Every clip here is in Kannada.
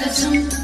的钟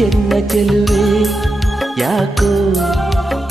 ಚೆನ್ನ ಚೆಲುವೆ ಯಾಕೋ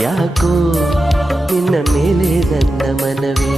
ಯಾಕೋ, ನಿನ್ನ ಮೇಲೆ ನನ್ನ ಮನವೇ.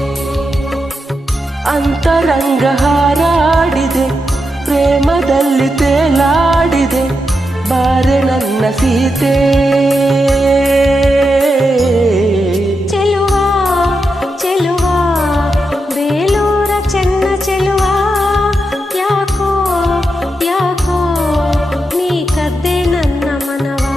ಅಂತರಂಗ ಹಾರಾಡಿದೆ, ಪ್ರೇಮದಲ್ಲಿ ತೇಲಾಡಿದೆ, ಬಾರೆ ನನ್ನ ಸೀತೆ.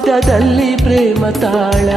ಪದದಲ್ಲಿ ಪ್ರೇಮ ತಾಳ.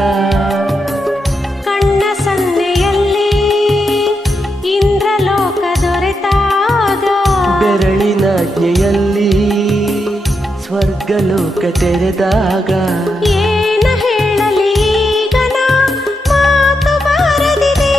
ಕಣ್ಣ ಸನ್ನೆಯಲ್ಲಿ ಇಂದ್ರಲೋಕ ದೊರೆತಾಗ. ಬೆರಳಿನಾಜ್ಞೆಯಲ್ಲಿ ಸ್ವರ್ಗಲೋಕ ತೆರೆದಾಗ. ಏನ ಹೇಳಲಿ ಮಾತು ಬಾರದಿದೆ.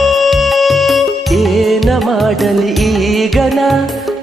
ಏನ ಮಾಡಲಿ ಈಗನ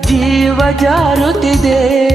ಜೀವ ಜಾರುತ್ತಿದೆ.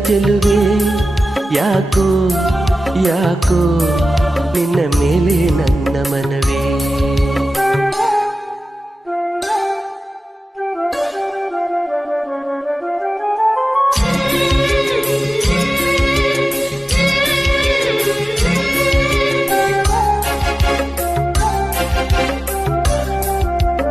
ಚೆನ್ನ ಚೆಲುವೆ ಯಾಕೋ ಯಾಕೋ ನಿನ್ನ ಮೇಲೆ ನನ್ನ ಮನವೇ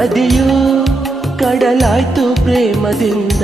ನದಿಯೋ ಕಡಲಾಯ್ತು ಪ್ರೇಮದಿಂದ.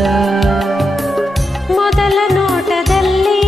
ಮೊದಲ ನೋಟದಲ್ಲಿ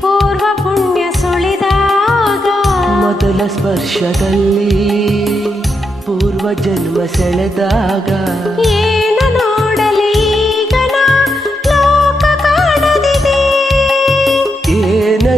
ಪೂರ್ವ ಪುಣ್ಯ ಸುಳಿದಾಗ. ಮೊದಲ ಸ್ಪರ್ಶದಲ್ಲಿ ಪೂರ್ವ ಜನ್ಮ ಸೆಳೆದಾಗ.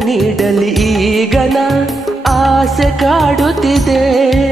ನೀಡಲಿ ಈಗನ ಆಸೆ ಕಾಡುತ್ತಿದೆ.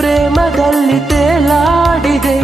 ಪ್ರೇಮದಲ್ಲಿ ತೇಲಾಡಿದೆ,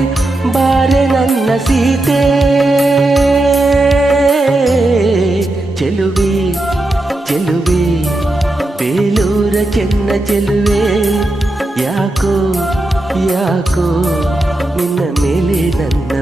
ಬಾರೆ ನನ್ನ ಸೀತೆ. ಚೆಲುವೆ ಚೆಲುವೆ, ಬೇಲೂರ ಚೆನ್ನ ಚೆಲುವೆ. ಯಾಕೋ ಯಾಕೋ, ನಿನ್ನ ಮೇಲೆ ನನ್ನ